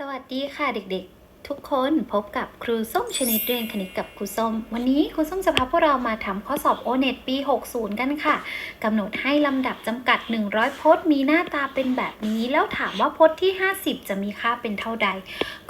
สวัสดีค่ะเด็กๆ ทุกคนพบกับครูส้มชนิดเรียนคณิตกับครูส้ม วันนี้ครูส้มจะพาพวกเรามาทำข้อสอบโอเน็ตปี 60 กันค่ะกำหนดให้ลำดับจำกัด 100 พจน์ มีหน้าตาเป็นแบบนี้ แล้วถามว่าพจน์ที่ 50 จะมีค่าเป็นเท่าใด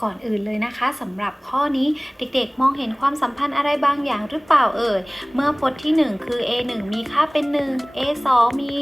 ก่อนอื่นเลยนะคะสำหรับข้อนี้เด็กๆ มองเห็นความสัมพันธ์อะไรบางอย่างหรือเปล่าเอ่ยเมื่อพจน์ที่ 1 คือ a 1 มีค่าเป็น 1 a 2 มี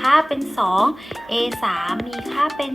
ค่าเป็น 2 a 3มีค่าเป็น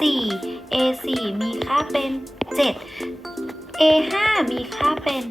4 a 4มีค่าเป็น 7 a 5มีค่าเป็น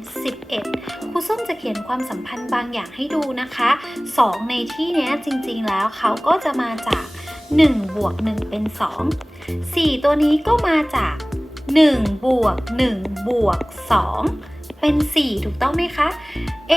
11ครูส้มจะเขียนความสัมพันธ์บางอย่างให้ดูนะคะ 2 ในที่นี้จริงๆแล้วเขาก็จะมาจาก 1 บวก 1 เป็น 2 4 ตัวนี้ก็มาจาก 1 บวก 1 บวก 2 เป็น 4 ถูกต้องไหมคะ a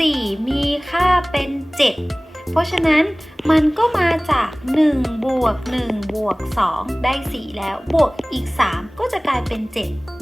4มีค่าเป็น 7 เพราะฉะนั้นมันก็มาจาก1บวก1บวก2ได้ 4 แล้ว บวกอีก 3 ก็จะกลายเป็น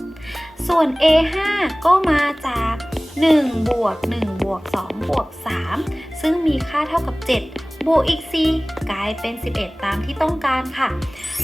7 ส่วน a 5 ก็มาจาก1บวก1บวก2บวก3ซึ่งมีค่าเท่ากับ 7 บวกอีก 4 กลายเป็น 11 ตามที่ต้องการค่ะ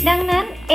ดังนั้น a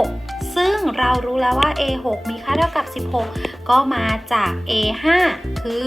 6ซึ่งเรารู้แล้วว่า a 6มีค่าเท่ากับ 16 ก็มาจาก a 5คือ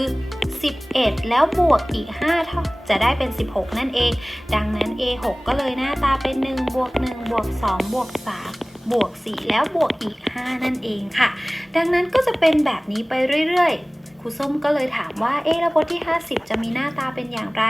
11 แล้วบวกอีก5เท่าจะได้เป็น 16 นั่นเอง ดังนั้น a 6ก็เลยหน้าตาเป็น 1 บวก 1 บวก 2 บวก 3บวก 4 แล้วบวกอีก 5 นั่นเองค่ะ ดังนั้นก็จะเป็นแบบนี้ไปเรื่อยๆ ครูส้มก็เลยถามว่า เอ๊ะแล้วพจน์ที่ 50 จะมีหน้าตาเป็นอย่างไร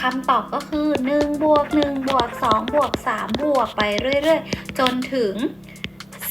คำตอบก็คือ1บวก1บวก2บวก3บวกไปเรื่อยๆ จนถึง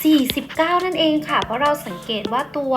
49 นั่นเองค่ะ เพราะเราสังเกตว่าตัว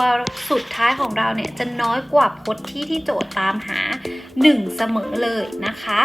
สุดท้ายของเราเนี่ยจะน้อยกว่าพจน์ที่ที่โจทย์ตามหา 1 เสมอเลยนะคะ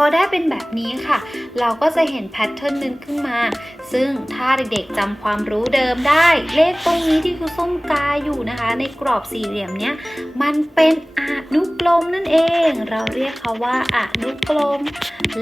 พอได้เป็นแบบนี้ค่ะ เราก็จะเห็นแพทเทิร์นนึงขึ้นมา ซึ่งถ้าเด็กๆจำความรู้เดิมได้ เลขตรงนี้ที่ครูส้มกาอยู่นะคะ ในกรอบสี่เหลี่ยมเนี้ย มันเป็นอนุกลมนั่นเอง เราเรียกเขาว่าอนุกลม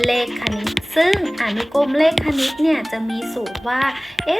เลขคณิต ซึ่งอนุกลมเลขคณิตเนี่ยจะมีสูตรว่า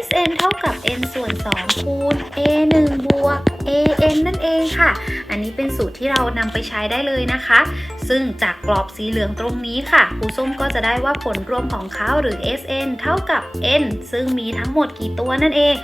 sn เท่ากับ n ส่วน 2 คูณ a 1บวก an นั่นเองค่ะ อันนี้เป็นสูตรที่เรานำไปใช้ได้เลยนะคะ ซึ่งจากกรอบสีเหลืองตรงนี้ค่ะครูส้มก็จะได้ว่าผลรวมของเขาหรือ sn เท่ากับ n ซึ่งมีทั้งหมดกี่ตัวนั่นเอง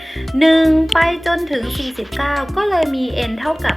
1 ไปจนถึง 49 ก็เลยมี n เท่ากับ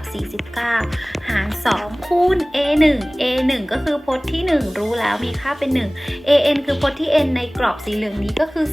49 หาร 2 คูณ a 1 a 1 ก็คือพจน์ที่ 1 รู้แล้วมีค่าเป็น 1 an คือพจน์ที่ n ในกรอบสีเหลืองนี้ก็คือ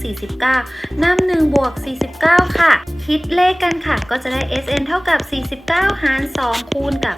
49นำ1บวก 49 ค่ะ คิดเลขกันค่ะ ก็จะได้ sn เท่ากับ 49 หาร 2 คูณกับ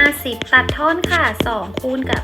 50 ตัดท่อนค่ะ 2 คูณกับ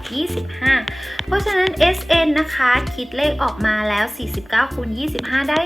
25 เพราะฉะนั้น sn นะคะ คิดเลขออกมาแล้ว 49คูณ25 ได้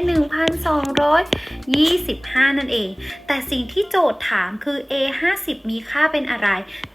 1,225 นั่นเอง แต่สิ่งที่โจทย์ถามคือ a 50มีค่าเป็นอะไร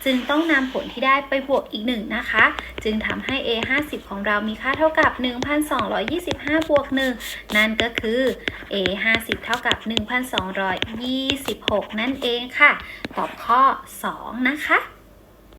จึงต้องนำผลที่ได้ไปบวกอีก1นะคะ จึงทำให้ a 50ของเรามีค่าเท่ากับ 1,225 บวก 1 นั่นก็คือ a 50เท่ากับ 1,226 นั่นเองค่ะ ตอบข้อ 2 นะคะ